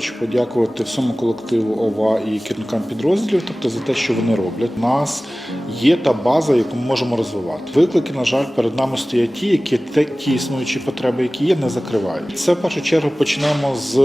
хочу подякувати всьому колективу ОВА і керівникам підрозділів, тобто за те, що вони роблять. У нас є та база, яку ми можемо розвивати. Виклики, на жаль, перед нами стоять ті, які ті існуючі потреби, які є, не закривають. Це в першу чергу почнемо з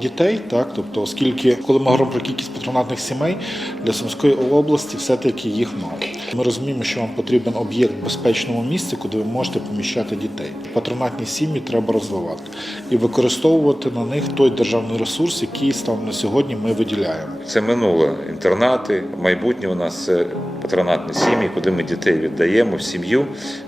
дітей, так тобто, оскільки коли ми говоримо про кількість патронатних сімей для Сумської області, все-таки їх мало. Ми розуміємо, що вам потрібен об'єкт в безпечному місці, куди ви можете поміщати дітей. Патронатні сім'ї треба розвивати і використовувати на них той державний ресурс, який станом на сьогодні ми виділяємо. Це минуле інтернати. Майбутнє у нас це патронатні сім'ї, куди ми дітей віддаємо в сім'ю.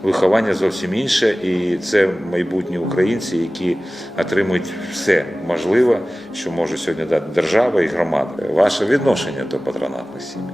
Виховання зовсім інше, і це майбутні українці, які отримують все можливе, що може сьогодні дати держава і громада. Ваше відношення до патронатних сім'ї.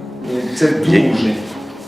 Це дуже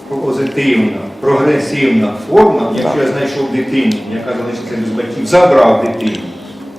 позитивна, прогресивна форма, якщо я знайшов дитину, яка залишиться без батьків, забрав дитину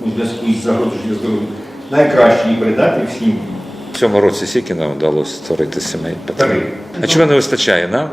у зв'язку із загрозою здоров'я, найкраще її передати в сім'ю. В цьому році скільки нам вдалося створити сімей? Три. А чого не вистачає нам,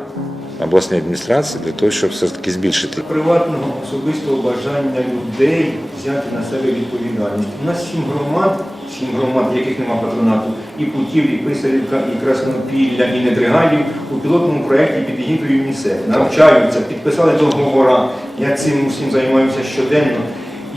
обласній адміністрації, для того, щоб все ж таки збільшити? Приватного особистого бажання людей взяти на себе відповідальність. У нас сім громад, сім громад, в яких немає патронату, і Путів, і Писарівка, і Краснопілля, і Недригалів у пілотному проєкті під егідою ЮНІСЕФ. Навчаються, підписали договори. Я цим усім займаюся щоденно.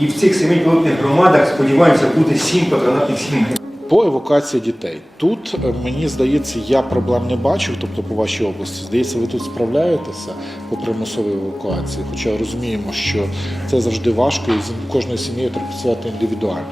І в цих семи пілотних громадах сподіваюся буде сім патронатних сімей. По евакуації дітей тут е, мені здається, я проблем не бачив. Тобто по вашій області, здається, ви тут справляєтеся по примусовій евакуації. Хоча розуміємо, що це завжди важко, і з кожною сім'єю треба працювати індивідуально.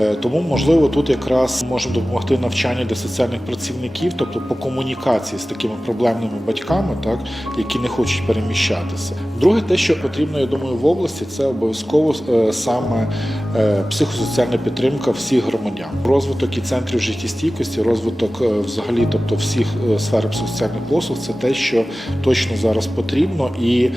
Е, Тому, можливо, тут якраз можемо допомогти навчання для соціальних працівників, тобто по комунікації з такими проблемними батьками, так які не хочуть переміщатися. Друге, те, що потрібно, я думаю, в області, це обов'язково е, саме е, психосоціальна підтримка всіх громадян. Розвиток і центрів життєстійкості, розвиток взагалі, тобто всіх сфер психосоціальних послуг, це те, що точно зараз потрібно, і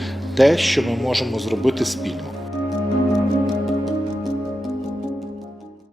те, що ми можемо зробити спільно.